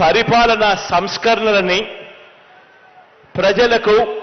పరిపాలన సంస్కరణలని ప్రజలకు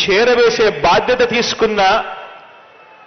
చేరవేసే బాధ్యత తీసుకున్న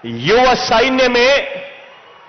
యువ సైన్యమే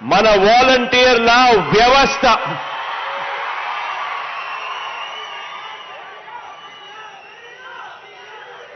మన వాలంటీర్ల వ్యవస్థ.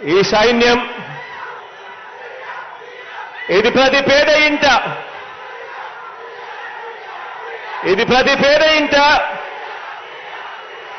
ఈ సైన్యం ఇది ప్రతి పేద ఇంట. ఇది ప్రతి పేద ఇంట.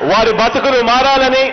వారి బతుకులు మారాలని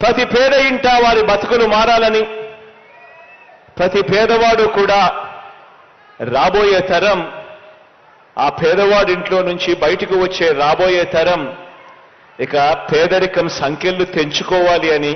ప్రతి పేద ఇంట వారి బతుకులు మారాలని ప్రతి పేదవాడు కూడా రాబోయే తరం ఆ పేదవాడి ఇంట్లో నుంచి బయటకు వచ్చే రాబోయే తరం ఇక పేదరికం సంఖ్యలు తెంచుకోవాలి అని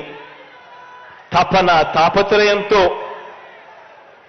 తపన తాపత్రయంతో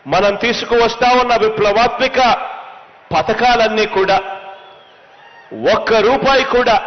మనం తీసుకువస్తా ఉన్న విప్లవాత్మిక పథకాలన్నీ కూడా ఒక్క రూపాయి కూడా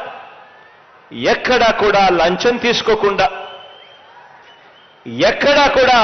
ఎక్కడా కూడా లంచం తీసుకోకుండా ఎక్కడా కూడా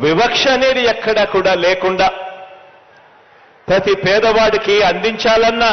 వివక్ష అనేది ఎక్కడా కూడా లేకుండా ప్రతి పేదవాడికి అందించాలన్న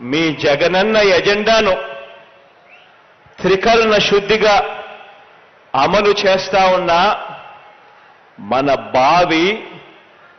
మీ జగనన్న ఎజెండాను త్రికరణ శుద్ధిగా అమలు చేస్తా ఉన్న మన బావి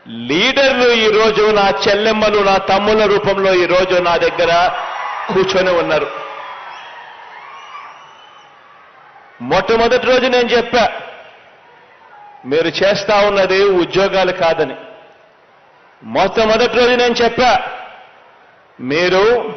లీడర్లు ఈరోజు నా చెల్లెమ్మలు నా తమ్ముల రూపంలో ఈరోజు నా దగ్గర కూర్చొని ఉన్నారు. మొట్టమొదటి రోజు నేను చెప్పా మీరు చేస్తా ఉన్నది ఉద్యోగాలు కాదని. మొట్టమొదటి రోజు నేను చెప్పా మీరు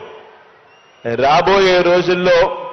రాబోయే రోజుల్లో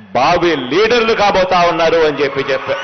బావి లీడర్లు కాబోతా ఉన్నారు అని చెప్పి చెప్పా.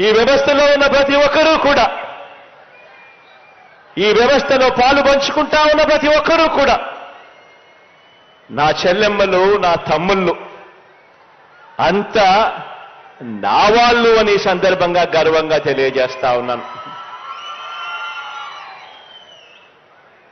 ఈ వ్యవస్థలో ఉన్న ప్రతి ఒక్కరూ కూడా ఈ వ్యవస్థలో పాలు పంచుకుంటా ఉన్న ప్రతి ఒక్కరూ కూడా నా చెల్లెమ్మలు నా తమ్ముళ్ళు అంతా నా వాళ్ళు అని సందర్భంగా గర్వంగా తెలియజేస్తా ఉన్నాను.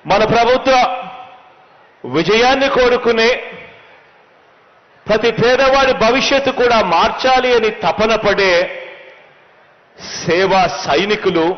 మన ప్రభుత్వ విజయాన్ని కోరుకునే ప్రతి పేదవాడి భవిష్యత్తు కూడా మార్చాలి అని తపన పడే సేవా సైనికులు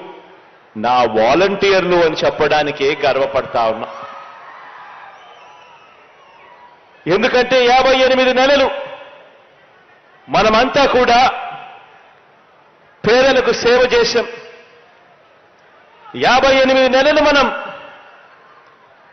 నా వాలంటీర్లు అని చెప్పడానికి గర్వపడతా ఉన్నా. ఎందుకంటే యాభై ఎనిమిది నెలలు మనమంతా కూడా పేదలకు సేవ చేశాం. యాభై ఎనిమిది నెలలు మనం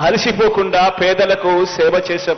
అలసిపోకుండా పేదలకు సేవ చేశాం.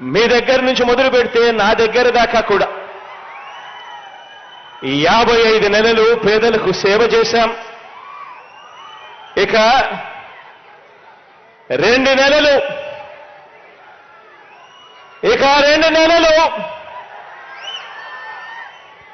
మీ దగ్గర నుంచి మొదలు పెడితే నా దగ్గర దాకా కూడా. యాభై ఐదు నెలలు పేదలకు సేవ చేశాం. ఇక రెండు నెలలు ఇక రెండు నెలలు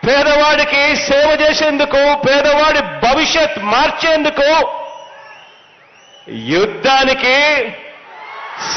పేదవాడికి సేవ చేసేందుకు పేదవాడి భవిష్యత్ మార్చేందుకు యుద్ధానికి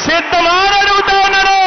సిద్ధమా ఉన్నాను.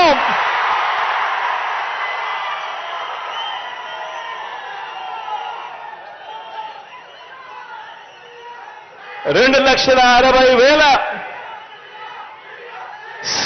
రెండు లక్షల అరవై వేల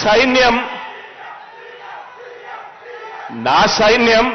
సైన్యం నా సైన్యం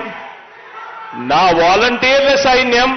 నా వాలంటీర్ల సైన్యం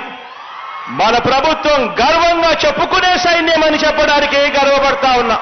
మన ప్రభుత్వం గర్వంగా చెప్పుకునే సైన్యం అని చెప్పడానికి గర్వపడతా ఉన్నా.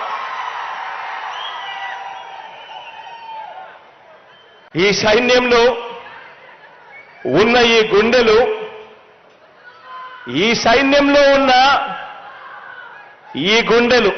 ఈ సైన్యంలో ఉన్న ఈ గుండెలు ఈ సైన్యంలో ఉన్న ఈ గుండెలు.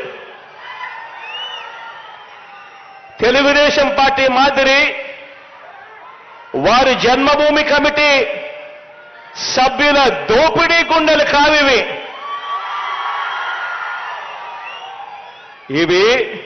తెలుగుదేశం పార్టీ మాదిరి వారి జన్మభూమి కమిటీ సభ్యుల దోపిడీ గుండెలు కావివి. ఇవి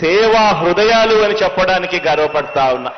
సేవా హృదయాలు అని చెప్పడానికి గర్వపడతా ఉన్నా.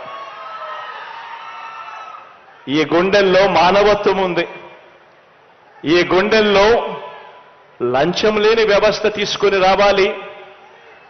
ఈ గుండెల్లో మానవత్వం ఉంది. ఈ గుండెల్లో లంచం లేని వ్యవస్థ తీసుకొని రావాలి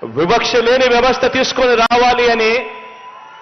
వివక్ష లేని వ్యవస్థ తీసుకొని రావాలి అని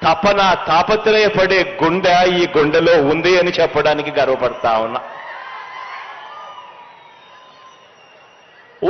తపన తాపత్రయపడే గుండె ఈ గుండెలో ఉంది అని చెప్పడానికి గర్వపడతా ఉన్నా.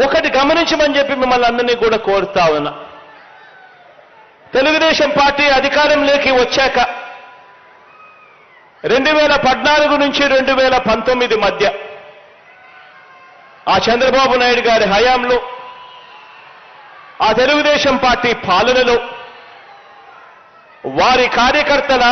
ఒకటి గమనించమని చెప్పి మిమ్మల్ని అందరినీ కూడా కోరుతా ఉన్నా. తెలుగుదేశం పార్టీ అధికారంలోకి వచ్చాక రెండు వేల పద్నాలుగు నుంచి రెండు వేల పంతొమ్మిది మధ్య ఆ చంద్రబాబు నాయుడు గారి హయాంలో ఆ తెలుగుదేశం పార్టీ పాలనలో వారి కార్యకర్తల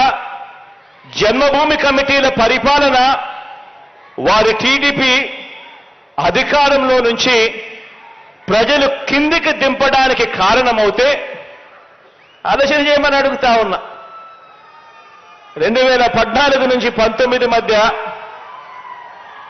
జన్మభూమి కమిటీల పరిపాలన వారి టీడీపీ అధికారంలో నుంచి ప్రజలు కిందికి దింపడానికి కారణమవుతే ఆలోచన చేయమని అడుగుతా ఉన్నా. రెండు వేల పద్నాలుగు నుంచి పంతొమ్మిది మధ్య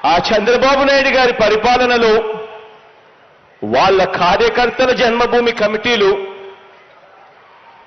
ఆ చంద్రబాబు నాయుడు గారి పరిపాలనలో వాళ్ళ కార్యకర్తల జన్మభూమి కమిటీలు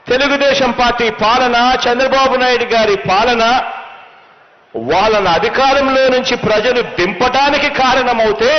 తెలుగుదేశం పార్టీ పాలన చంద్రబాబు నాయుడు గారి పాలన వాళ్ళని అధికారంలో నుంచి ప్రజలు దింపడానికి కారణమవుతే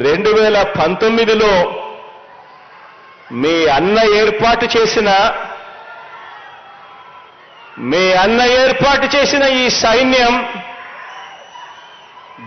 రెండు వేల పంతొమ్మిదిలో మీ అన్న ఏర్పాటు చేసిన మీ అన్న ఏర్పాటు చేసిన ఈ సైన్యం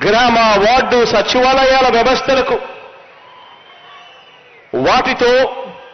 గ్రామ వార్డు సచివాలయాల వ్యవస్థలకు వాటితో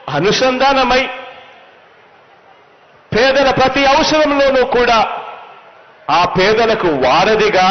అనుసంధానమై పేదల ప్రతి అవసరంలోనూ కూడా ఆ పేదలకు వారధిగా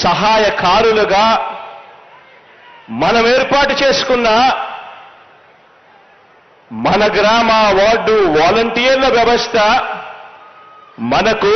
సహాయకారులుగా మనం ఏర్పాటు చేసుకున్న మన గ్రామ వార్డు వాలంటీర్ల వ్యవస్థ మనకు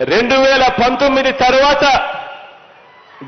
రెండు వేల పంతొమ్మిది తర్వాత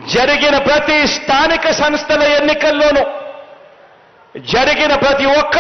జరిగిన ప్రతి స్థానిక సంస్థల ఎన్నికల్లోనూ జరిగిన ప్రతి ఒక్క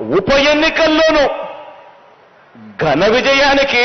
ఉప ఎన్నికల్లోనూ ఘన విజయానికి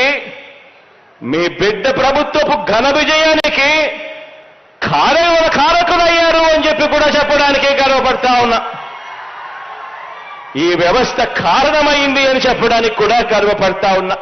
మీ బిడ్డ ప్రభుత్వపు ఘన విజయానికి కారణ కారకులయ్యారు అని చెప్పి కూడా చెప్పడానికి గర్వపడతా ఉన్నా. ఈ వ్యవస్థ కారణమైంది అని చెప్పడానికి కూడా గర్వపడతా ఉన్నా.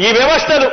ఈ వ్యవస్థలు.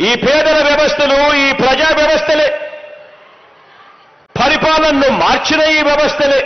ఈ పేదల వ్యవస్థలు ఈ ప్రజా వ్యవస్థలే. పరిపాలనను మార్చిన ఈ వ్యవస్థలే.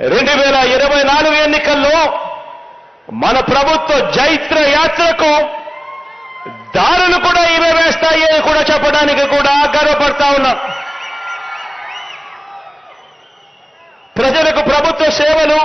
రెండు వేల ఇరవై నాలుగు ఎన్నికల్లో మన ప్రభుత్వ జైత్ర యాత్రకు దారులు కూడా ఇవే వేస్తాయి అని కూడా చెప్పడానికి కూడా గర్వపడతా ఉన్నాం. ప్రజలకు ప్రభుత్వ సేవలు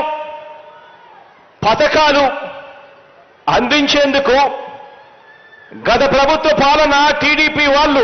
పథకాలు అందించేందుకు గత ప్రభుత్వ పాలన టీడీపీ వాళ్ళు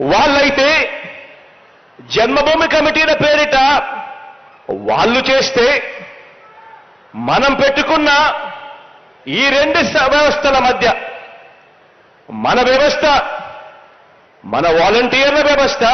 వాళ్ళైతే జన్మభూమి కమిటీల పేరిట వాళ్ళు చేస్తే మనం పెట్టుకున్న ఈ రెండు వ్యవస్థల మధ్య మన వ్యవస్థ మన వాలంటీర్ల వ్యవస్థ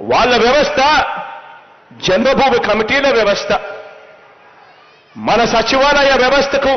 వాళ్ళ వ్యవస్థ జన్మభూమి కమిటీల వ్యవస్థ. మన సచివాలయ వ్యవస్థకు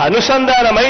అనుసంధానమై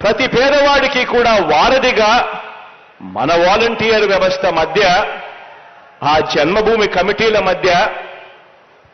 ప్రతి పేదవాడికి కూడా వారధిగా మన వాలంటీర్ వ్యవస్థ మధ్య ఆ జన్మభూమి కమిటీల మధ్య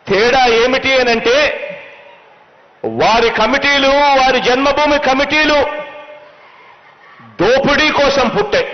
తేడా ఏమిటి అనంటే వారి కమిటీలు వారి జన్మభూమి కమిటీలు దోపిడీ కోసం పుట్టాయి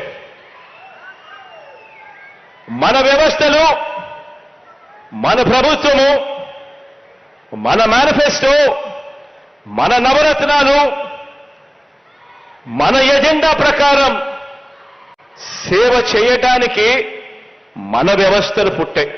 మన వ్యవస్థలు మన ప్రభుత్వము మన మేనిఫెస్టో మన నవరత్నాలు మన ఎజెండా ప్రకారం సేవ చేయటానికి మన వ్యవస్థలు పుట్టాయి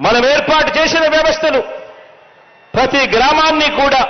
మనం ఏర్పాటు చేసిన వ్యవస్థలు ప్రతి గ్రామాన్ని కూడా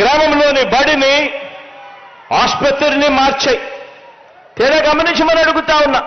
గ్రామంలోని బడిని ఆసుపత్రిని మార్చాయి. తేడా గమనించి మనం అడుగుతా ఉన్నా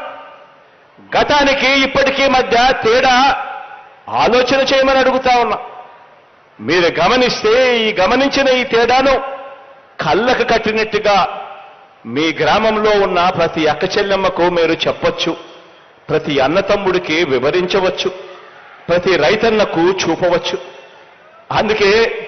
గతానికి ఇప్పటికీ మధ్య తేడా ఆలోచన చేయమని అడుగుతా ఉన్నా. మీరు గమనిస్తే ఈ గమనించిన ఈ తేడాను కళ్ళకు కట్టినట్టుగా మీ గ్రామంలో ఉన్న ప్రతి అక్క చెల్లెమ్మకు మీరు చెప్పొచ్చు. ప్రతి అన్నతమ్ముడికి వివరించవచ్చు. ప్రతి రైతన్నకు చూపవచ్చు. అందుకే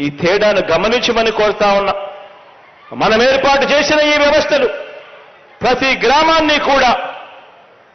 ఈ తేడాను గమనించమని కోరుతా ఉన్నా. మనం ఏర్పాటు చేసిన ఈ వ్యవస్థలు ప్రతి గ్రామాన్ని కూడా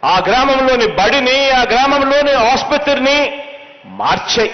ఆ గ్రామంలోని బడిని ఆ గ్రామంలోని ఆసుపత్రిని మార్చాయి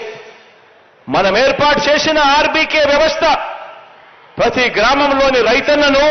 మనం ఏర్పాటు చేసిన ఆర్బీకే వ్యవస్థ ప్రతి గ్రామంలోని రైతన్నను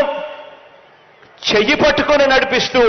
చెయ్యి పట్టుకొని నడిపిస్తూ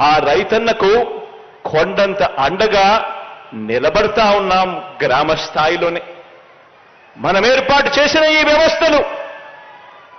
ఆ రైతన్నకు కొండంత అండగా నిలబడతా ఉన్నాం గ్రామ స్థాయిలోనే మనం ఏర్పాటు చేసిన ఈ వ్యవస్థలు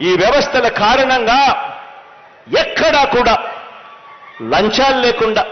ఈ వ్యవస్థల కారణంగా ఎక్కడా కూడా లంచాలు లేకుండా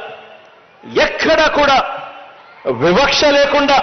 ఎక్కడా కూడా వివక్ష లేకుండా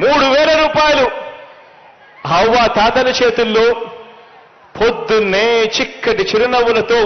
మూడు వేల రూపాయలు అవ్వ తాతల చేతుల్లో పొద్దున్నే చిక్కటి చిరునవ్వులతో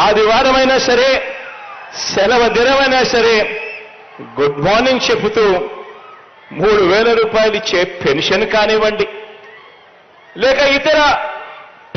ఆదివారమైనా సరే సెలవు దినమైనా సరే గుడ్ మార్నింగ్ చెబుతూ మూడు వేల రూపాయలు ఇచ్చే పెన్షన్ కానివ్వండి లేక ఇతర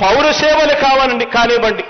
పౌర సేవలు కావాలండి కానివ్వండి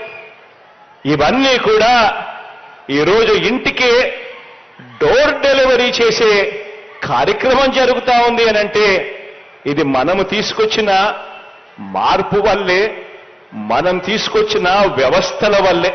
ఇవన్నీ కూడా ఈరోజు ఇంటికే డోర్ డెలివరీ చేసే కార్యక్రమం జరుగుతూ ఉంది అని అంటే ఇది మనము తీసుకొచ్చిన మార్పు వల్లే మనం తీసుకొచ్చిన వ్యవస్థల వల్లే.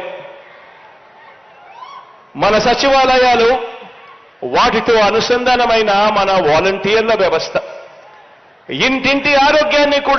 మన సచివాలయాలు వాటితో అనుసంధానమైన మన వాలంటీర్ల వ్యవస్థ. ఇంటింటి ఆరోగ్యాన్ని కూడా